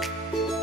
Música